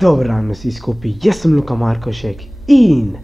Dobro dan vsi skupaj, jaz sem Luka Markošek in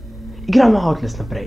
igramo Outlast naprej.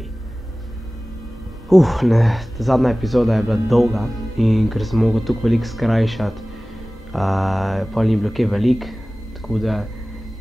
Uf, ne, ta zadnja epizoda je bila dolga in ker sem mogel tukaj veliko skrajšati, uh, pa ni bilo kaj velik, tako da,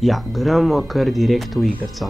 ja, gremo kar direkt v igrico.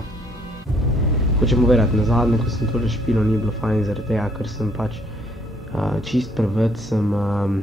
Hočem povedati, na zadnje, ko sem tole špilo, ni bilo fajn zaradi tega, ker sem pač uh, čist preveč sem, um,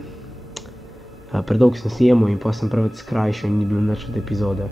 uh, predolg sem snemal in pa sem preveč skrajšal in ni bilo nič od epizode.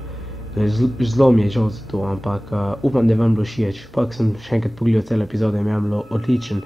Zelo mi je žal za to, ampak uh, upam, da je vam bilo všeč. Pa sem še enkrat pogledal celo epizodo in mi je bilo odličen.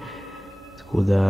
Tako da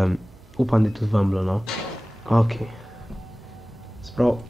upam, da je tudi vam bilo, no. Ok. Sprav.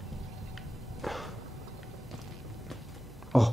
Oh,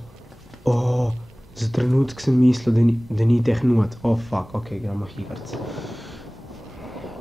oh, za trenutek sem mislil, da ni, da ni teh not. Oh, fuck, ok, gremo higrc.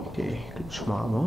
Ok, ključ imamo.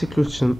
Synclusion.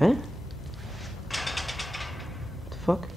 Hein? What the fuck?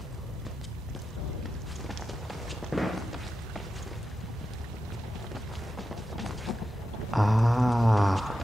Ah.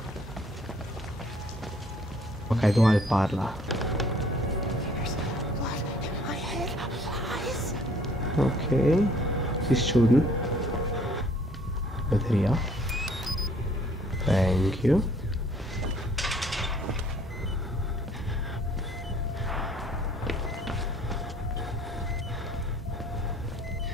Ok, de onde parla? Ok. This shouldn't. Bateria. Thank you.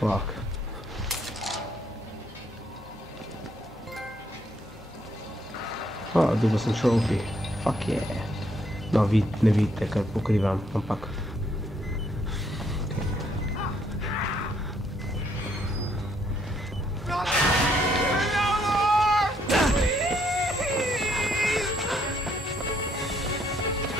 Fuck. Oh, dobil sem trophy. Fuck yeah. No, vid, ne vidite, kar pokrivam, ampak...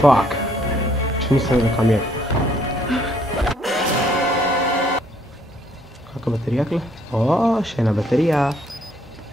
Fuck. Nisem vedel, kam je. Kakšna oh, baterija kle? O, še.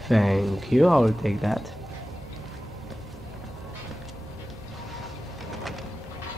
Thank you, I will take that.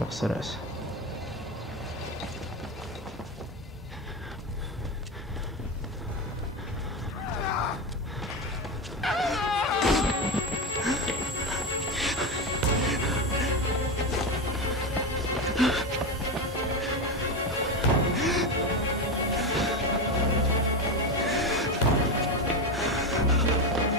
Ja,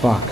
fuck.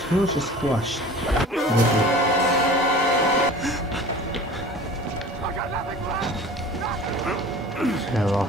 Čemu še squashed? Evo.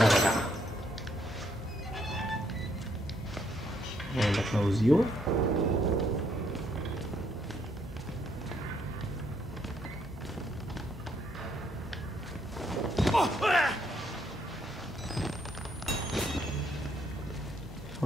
Evo ga. And I you.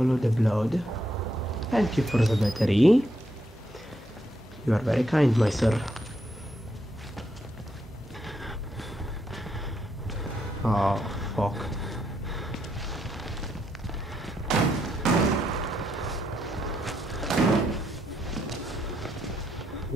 Follow the blood. Thank you for the battery. You are very kind, my sir. Oh, fuck.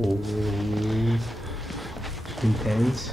Oh, intense.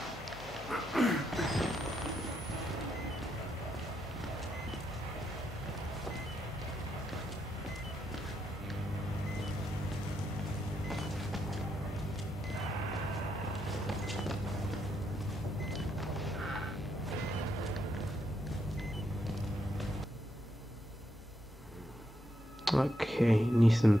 Ok, nisem,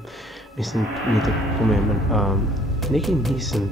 mislim, ni tako pomemben. Um, nekaj nisem,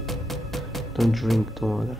don't drink the water.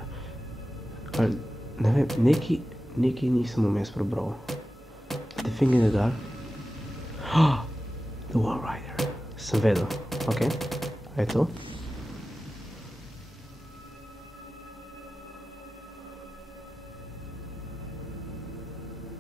Ali, ne vem, nekaj, nekaj nisem vmes prebral. The thing in the dark. Oh, the Wall Rider. Sem vedel, ok, a je to?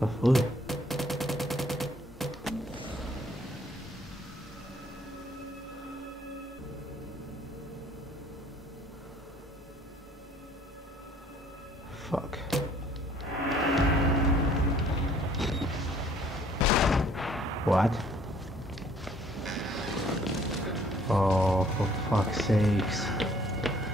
A fuj.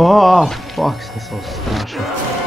Oh, fuck, sem se ustrašil.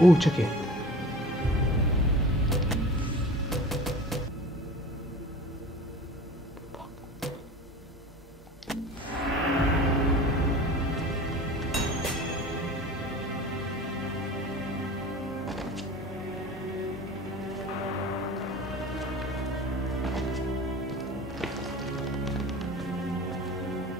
Oh, check it.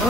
Resnica.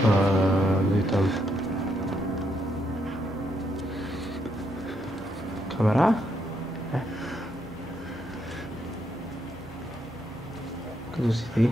Uh, je tam? Kamera? Ne. Kdo si ti?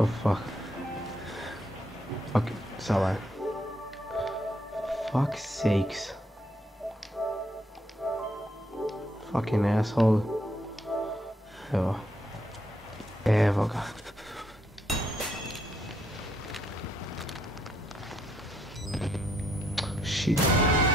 Oh fuck. Sala je. Fuck sakes. Fucking asshole. Evo. Evo ga. Shit.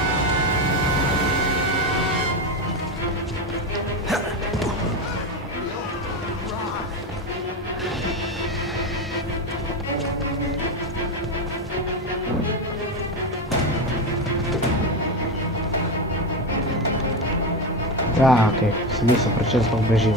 Так, як собі прочистив бежів.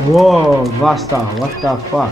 Воу, два ста, what the fuck.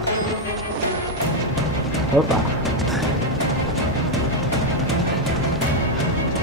Опа.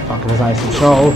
Так, на зайцем шоу.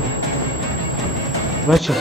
Значит,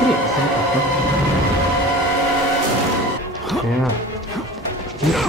Три, зайка,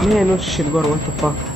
Не, ну shit, what the fuck.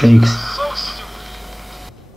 shakes.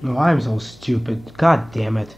No, I'm so stupid. God damn it.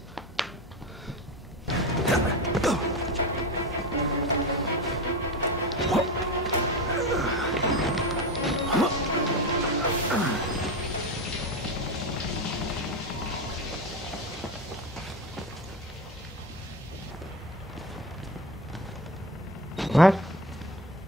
What?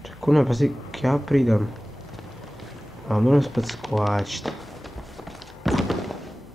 Čak, ko ne, pa si. A moram spet skočiti.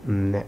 Ne.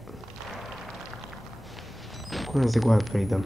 Kako ne zdaj gor pridem?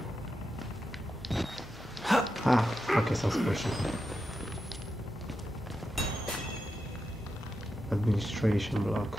A, ok, sem spuščen. Administration block.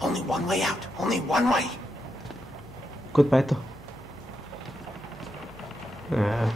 Only one way out. Only one way. Je to? Ne,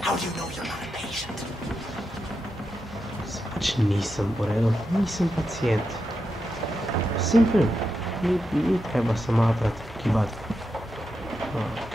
How do you know you're not a patient? Pač nisem v redu, nisem pacijent. Simple. Ni, ni treba se matrati, kibati. Ok.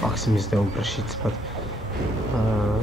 Fak se mi zdaj vprašiti spet. Uh,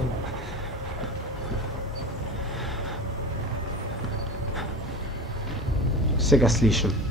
Vsega slišim.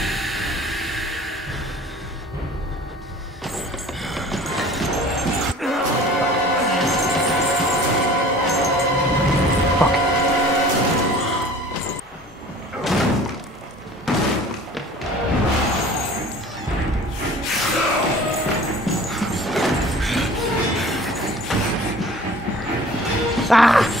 Ah!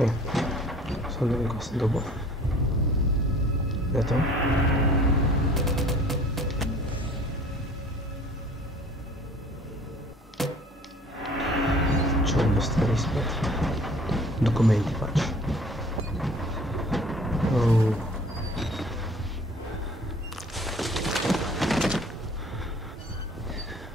Okej. só Så nu kostar det bara. Vet du? Čo dostali späť? Dokumenty, pač. Oh.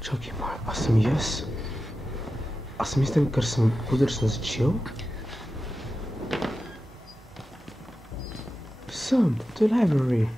Çok iyi. Asım yes. Mislim, ker sem, odr sem začel? Sem, to library.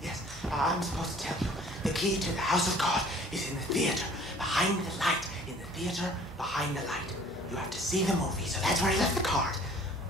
Yes. I'm supposed to tell you. The key to the house of God is in the theater. Behind the light. In the theater, behind the light. You have to see the movie, so that's where I left the card.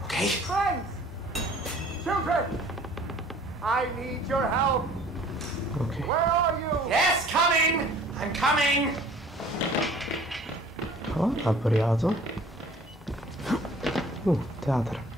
Okay? Friends! Children! I need your help! Okay. Where are you? Yes, coming! I'm coming! Oh, apriato. Uh, teatro. Za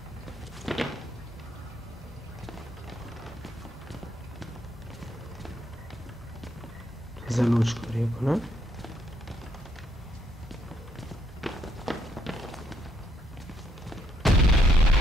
lučko bi rekel, ne?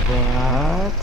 What?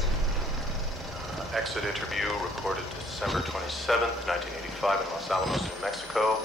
Exit interview recorded December 27th, 1985 in Los Alamos, New Mexico.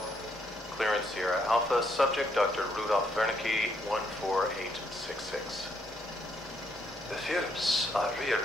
Clearance Sierra Alpha. Subject Dr. Rudolf Wernicke, 14866. The films are real.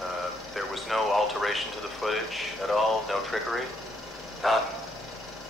Uh, there was no alteration to the footage at all, no trickery. None.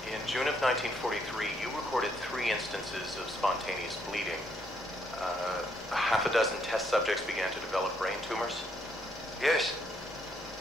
In June of 1943, you recorded three instances of spontaneous bleeding. Uh, a half a dozen test subjects began to develop brain tumors. Yes.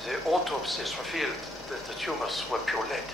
The autopsies revealed that the tumors were pure lead.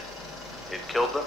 It killed them?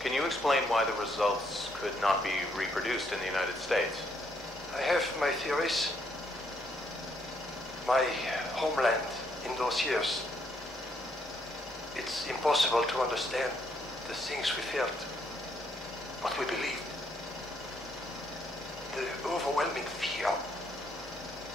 Can you explain why the results could not be reproduced in the United States? I have my theories. My homeland in those years. It's impossible to understand the things we felt, what we believed. The overwhelming fear,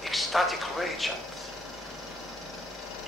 ecstatic rage, and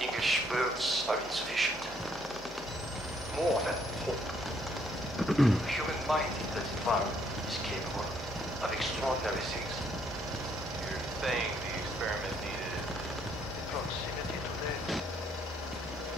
English words are insufficient. More than hope. the human mind in that environment is capable of extraordinary things. You're saying the experiment needed Proximity to death.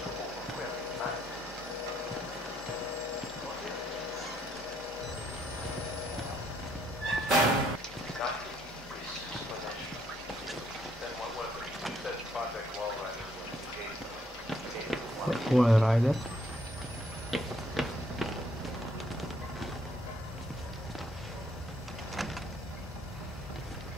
To overwhelming life. Nothing is supernatural. then what was it? You said Project Wall Rider was the case. Rider.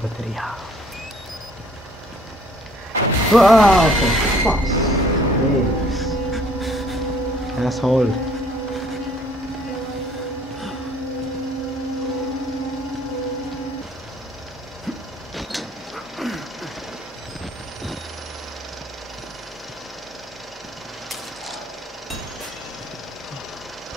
Batteria. Wow, Asshole.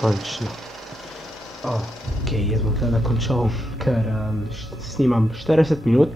Končno. Ok, jaz bom tle končal, ker š- snimam 40 minut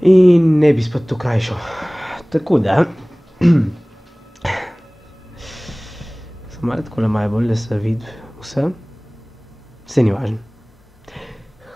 in ne bi spet to krajšal. Tako da, samo malo tako malo bolj, da se vidi vse, vse ni važno.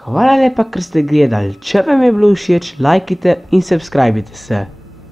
Hvala lepa, ker ste gledali. Če vam je bilo všeč, lajkite in subskrbite se.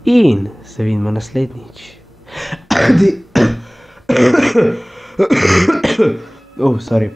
In se vidimo naslednjič. Adi. oh, sorry.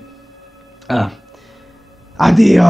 Ah. Adijo!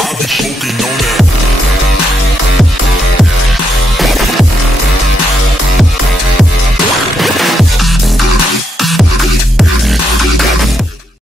I'll be smoking on that